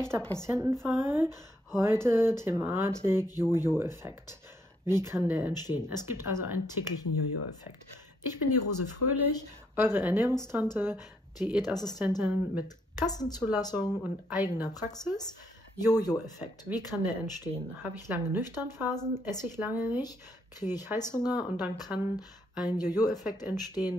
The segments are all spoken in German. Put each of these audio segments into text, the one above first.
Echter Patientenfall. Heute Thematik Jojo-Effekt. Wie kann der entstehen? Es gibt also einen täglichen Jojo-Effekt. Ich bin die Rose Fröhlich, eure Ernährungstante, Diätassistentin mit Kassenzulassung und eigener Praxis. Jojo-Effekt. Wie kann der entstehen? Habe ich lange Nüchternphasen? Esse ich lange nicht? Kriege ich Heißhunger? Und dann kann ein Jojo-Effekt entstehen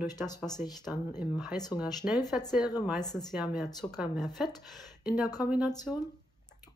durch das, was ich dann im Heißhunger schnell verzehre. Meistens ja mehr Zucker, mehr Fett in der Kombination.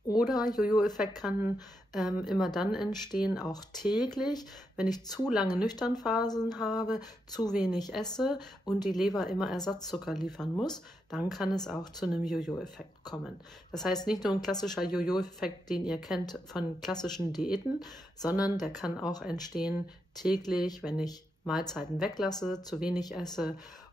Oder Jojo-Effekt kann ähm, immer dann entstehen, auch täglich, wenn ich zu lange Nüchternphasen habe, zu wenig esse und die Leber immer Ersatzzucker liefern muss, dann kann es auch zu einem Jojo-Effekt kommen. Das heißt nicht nur ein klassischer Jojo-Effekt, den ihr kennt von klassischen Diäten, sondern der kann auch entstehen täglich, wenn ich Mahlzeiten weglasse, zu wenig esse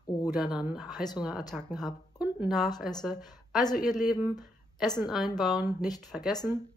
oder dann Heißhungerattacken habe und nachesse. Also ihr Leben, Essen einbauen, nicht vergessen.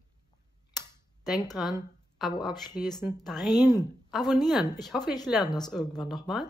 Denkt dran, Abo abschließen. Nein, abonnieren. Ich hoffe, ich lerne das irgendwann nochmal.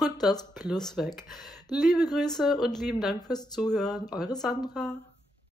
Und das Plus weg. Liebe Grüße und lieben Dank fürs Zuhören. Eure Sandra.